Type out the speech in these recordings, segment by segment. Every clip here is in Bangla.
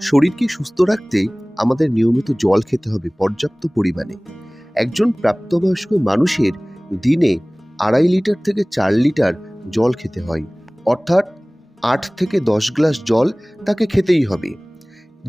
শরীরকে সুস্থ রাখতে আমাদের নিয়মিত জল খেতে হবে পর্যাপ্ত পরিমাণে। একজন প্রাপ্তবয়স্ক মানুষের দিনে আড়াই লিটার থেকে চার লিটার জল খেতে হয়। অর্থাৎ আট থেকে দশ গ্লাস জল তাকে খেতেই হবে।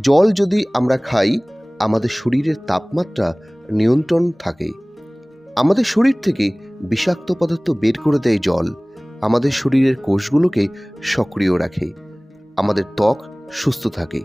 জল যদি আমরা খাই, আমাদের শরীরের তাপমাত্রা নিয়ন্ত্রণ থাকে। আমাদের শরীর থেকে বিষাক্ত পদার্থ বের করে দেয় জল। আমাদের শরীরের কোষগুলোকে সক্রিয় রাখে। আমাদের ত্বক সুস্থ থাকে।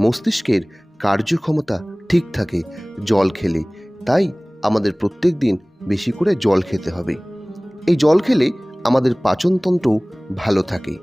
মস্তিষ্কের কার্যক্ষমতা ঠিক থাকে, জল খেলে। তাই আমাদের প্রত্যেক দিন বেশি করে জল খেতে হবে। এই জল খেলে আমাদের পাচনতন্ত্রও ভালো থাকে।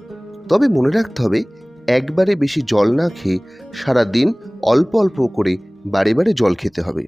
তবে মনে রাখতে হবে, একবারে বেশি জল না খেয়ে সারা দিন অল্প অল্প করে বারে বারে জল খেতে হবে।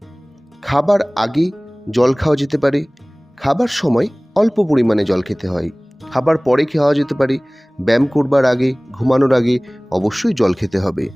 খাবার আগে জল খাওয়া যেতে পারে, খাবার সময় অল্প পরিমাণে জল খেতে হয়। খাবার পরে খাওয়া যেতে পারে, ব্যায়াম করবার আগে, ঘুমানোর আগে অবশ্যই জল খেতে হবে।